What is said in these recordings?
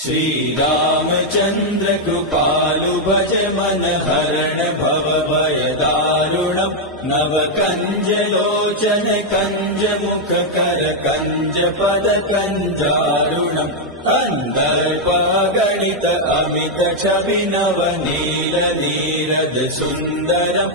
श्रीरामचन्द्र कृपालु भज मन हरण भव भय दारुणम् नव कञ्ज लोचन कञ्ज मुख कर कञ्ज पद कञ्जारुणम् अन्दर्पगणित अमित छवि नव नील नीरद सुन्दरम्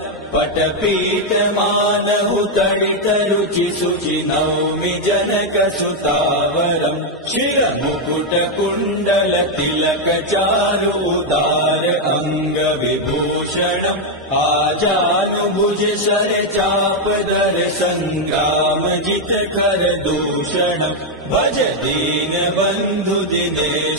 शुचि नौमि जनक सुतावरम् शिर मुकुट कुण्डल तिलक चारु उदार अङ्ग विभूषणम् आजानुभुज सर चाप दर सङ्ग्राम जित कर दूषणम् भज दीन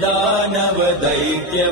दानव दैत्य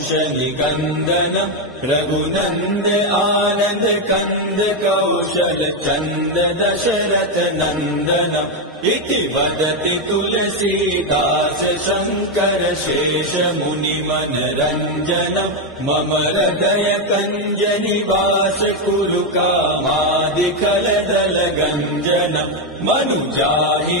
निकन्दनम् रघुनन्द आनन्द कन्द कौशल चन्द दशरथ नन्दनम् इति वदति तुलसीदास शङ्कर शेष मुनिमन रञ्जनम् मम हृदय कञ्ज निवास कुरु कामादिकलदल गञ्जनम् मनुजाहि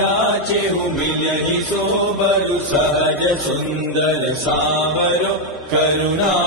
राचेहु मिलहि सोबरु सहज सुन्दर सावरो करुणानिदान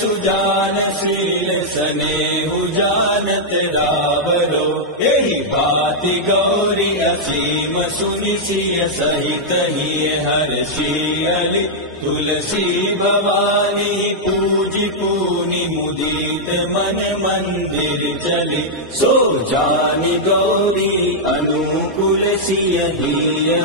सुजान शील सनेहु जानत रावरो। एहि भाति गौरी असीम सुनिसिय सहित ही हर शियलि तुलसी भवानी पूजि पूनि मुदित मन मंदिर चली। सो जानी गौरी अनुकूल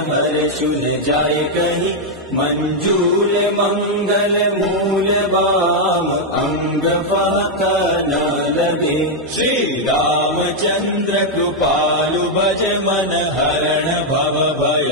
हर सुन जाय कही। मञ्जूल मङ्गल मूल वाम अङ्ग न लगे श्रीरामचन्द्र कृपालु भज मन हरण भव भय